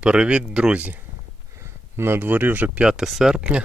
Привіт, друзі! На дворі вже 5 серпня.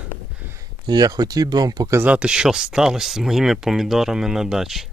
І я хотів би вам показати, що сталося з моїми помідорами на дачі.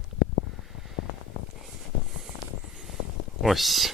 Ось.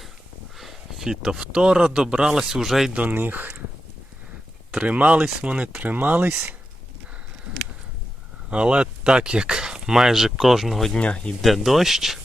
Фітофтора добралась уже й до них. Тримались вони, тримались. Але так як майже кожного дня йде дощ.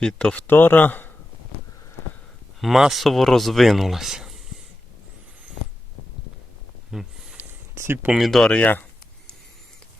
Фітофтора масово розвинулась. Ці помідори я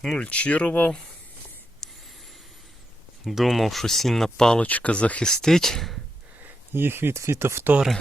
мульчірував. Думав, що сінна палочка захистить їх від фітофтори.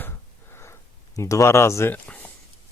Два рази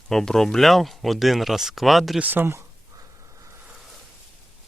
обробляв, один раз квадрісом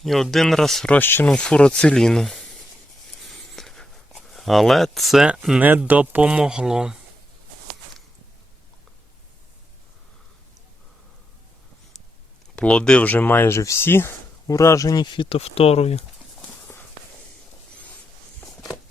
і один раз розчином фуроциліну. Але це не допомогло. Плоди вже майже всі уражені фітофторою.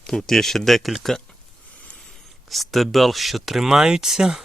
Тут є ще декілька стебел, що тримаються.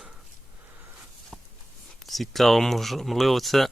Цікаво, можливо, це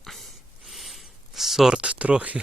сорт трохи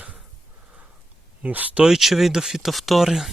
устойчивий до фітофтори.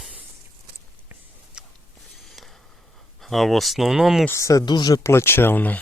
А в основному все дуже плачевно.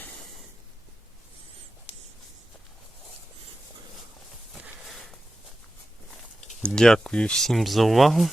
Дякую всім за увагу.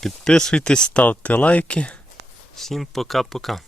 Підписуйтесь, ставте лайки. Всім пока-пока.